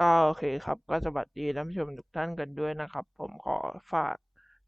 ก็โอเคครับ ก็สวัสดีท่านผู้ชมทุกท่านกันด้วยนะครับ ผมขอฝาก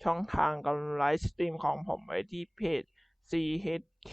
ช่องทางการไลฟ์สตรีมของผมไว้ที่เพจ CHK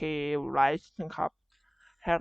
Live นะครับถ้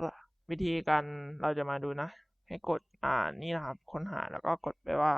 วิธีการเราจะมาดูนะ ให้กดอ่านนี่นะครับค้นหาแล้วก็กดไปว่า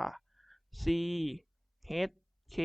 CHK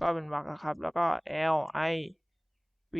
ก็เป็นวรรคนะครับ แล้วก็ L I V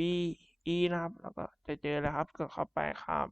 E นะครับ แล้วก็จะเจอแล้วครับกดเข้าไปครับ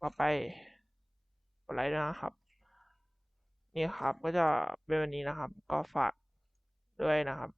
ก็ไป ดไลค์ด้วยนะครับ นี่ครับก็จะเป็นวันนี้นะครับ ก็ฝากด้วยนะครับ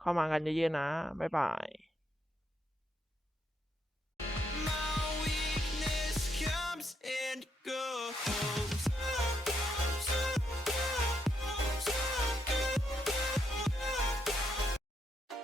เข้ามากันเยอะๆนะ บ๊ายบาย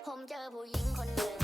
ผมเจอผู้หญิงคนหนึ่ง